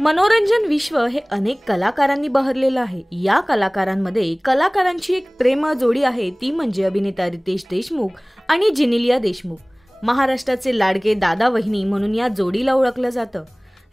मनोरंजन विश्व हे अनेक कलाकारांनी बहरलेलं आहे. या कलाकारांमध्ये कलाकारांची एक प्रेम जोडी आहे. ती म्हणजे अभिनेता रितेश देशमुख आणि जिनिलिया देशमुख. महाराष्ट्राचे लाडके दादा वहिनी म्हणून या जोडीला ओळखलं जातं.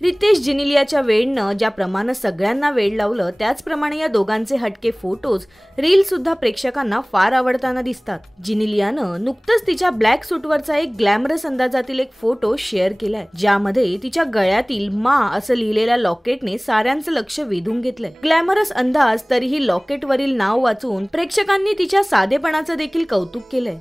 रितेश जिनिलियाच्या वेळनं ज्याप्रमाणे सगळ्यांना वेळ लावलं त्याचप्रमाणे या दोघांचे हटके फोटोज रील सुद्धा प्रेक्षकांना फार आवडताना दिसतात. जिनिलियानं नुकतंच तिच्या ब्लॅक सूटवरचा एक ग्लॅमरस अंदाजातील एक फोटो शेअर केलाय ज्यामध्ये तिच्या गळ्यातील मा असं लिहिलेल्या लॉकेटने साऱ्यांचं लक्ष वेधून घेतलंय. ग्लॅमरस अंदाज तरीही लॉकेटवरील नाव वाचून प्रेक्षकांनी तिच्या साधेपणाचं देखील कौतुक केलंय.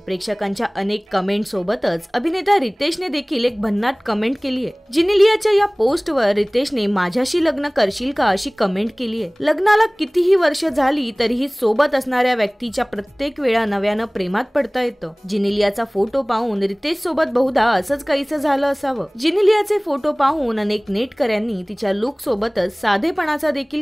प्रेक्षकांच्या अनेक कमेंट सोबतच अभिनेता रितेशने देखील एक भन्नाट कमेंट केली आहे जिनिलियाच्या या पोस्ट पोस्टवर रितेशने माझ्याशी लग्न करशील का अशी कमेंट केली आहे लग्नाला कितीही वर्ष झाली तरीही सोबत असणाऱ्या व्यक्तीच्या प्रत्येक वेळा नव्यानं प्रेमात पडता येतं. जिनिलियाचा फोटो पाहून रितेश सोबत बहुधा असंच काहीच झालं असावं. जिनिलियाचे फोटो पाहून अनेक नेटकऱ्यांनी तिच्या लुक सोबतच साधेपणाचा देखील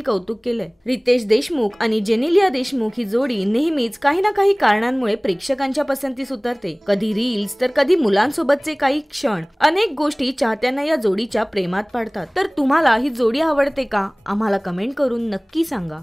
कौतुक केलंय. रितेश देशमुख आणि जेनिलिया देशमुख ही जोडी नेहमीच काही ना काही कारणांमुळे प्रेक्षकांच्या पसंतीस उतरते कधी रील्स तर कधी मुलांसोबतचे काही क्षण. अनेक गोष्टी चाहत्यांना या जोडीच्या प्रेमात पाडतात. तर तुम्हाला ही जोडी आवडते का? आम्हाला कमेंट करून नक्की सांगा.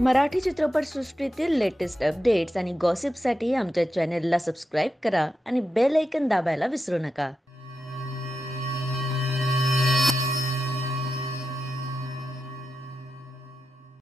मराठी चित्रपटसृष्टीतील लेटेस्ट अपडेट्स आणि गॉसिपसाठी आमच्या चॅनेलला सबस्क्राईब करा आणि बेल ऐकन दाबायला विसरू नका.